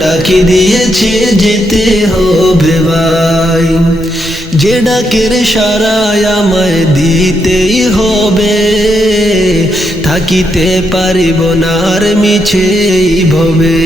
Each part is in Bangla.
ডাকি দিয়েছে যেতে হবে ভাই। যে ডাকের সারায় আমায় দিতেই হবে, থাকিতে পারিব না আর মিছেই ভবে।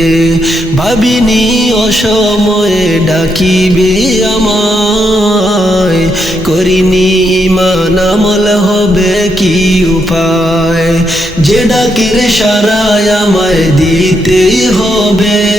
ভাবিনি অসময়ে ডাকিবে আমায়, করিনি ইমান আমল হবে কি উপায়। যে ডাকের সারায় আমায় দিতেই হবে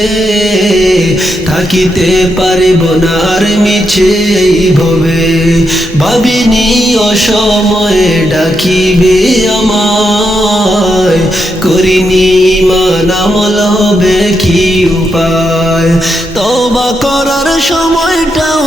থাকিতে পারিব না আর মিছেই ভবে। ভাবিনি অসময়ে ডাকিবে আমায়। করিনি ইমান, আমল হবে কি উপায়? তবা করার সময়টাও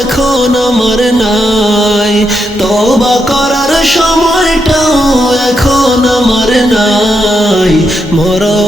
এখন আমার নাই। তবা করার সময়টাও এখন আমার নাই। মরণ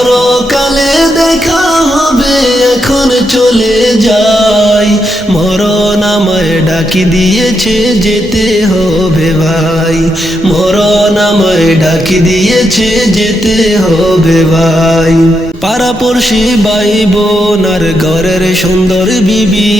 ডাকি দিয়েছে যেতে হবে ভাই? মরণ আমায় ডাকি দিয়েছে যেতে হবে ভাই। পাড়াপড়শি ভাই বোন আর ঘরের সুন্দর বিবি,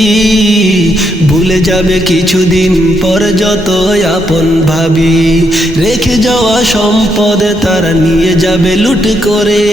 ভুলে যাবে কিছুদিন পর যত আপন ভাবি। রেখে যাওয়া সম্পদ তারা নিয়ে যাবে লুট করে।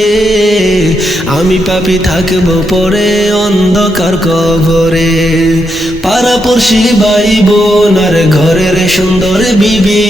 আমি পাপি থাকব পরে অন্ধকার কবরে। পাড়াপড়শি ভাই বোন আর ঘরের সুন্দর বিবি।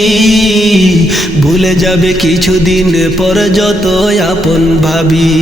ভুলে যাবে কিছুদিন পর যত আপন ভাবি।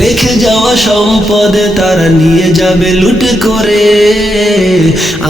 রেখে যাওয়া সম্পদ তারা নিয়ে যাবে লুট করে।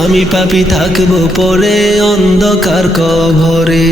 আমি পাপি থাকব পরে অন্ধকার কবরে।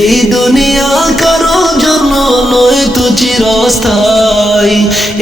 এই দুনিয়া কারও জন্য নয় তো চিরস্থায়ী।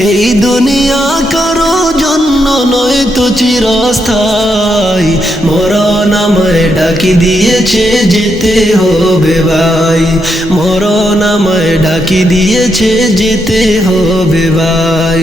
এই দুনিয়া কারও জন্য নয় তো চিরস্থায়ী। মরণ আমায় ডাকি দিয়েছে যেতে হবে ভাই। মরণ আমায় ডাকি দিয়েছে যেতে হবে ভাই।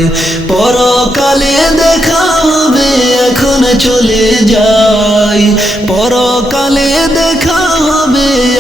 পরকালে দেখা হবে, এখন চলে যাই। পরকালে দেখা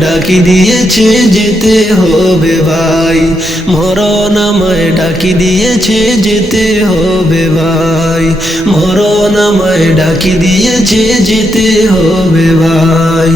ডাকি দিয়েছে যেতে হবে ভাই। মরণ আমায় ডাকি দিয়েছে যেতে হবে ভাই। মরণ আমায় ডাকি দিয়েছে যেতে হবে ভাই।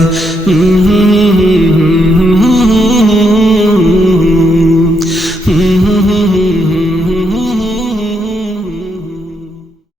হুম।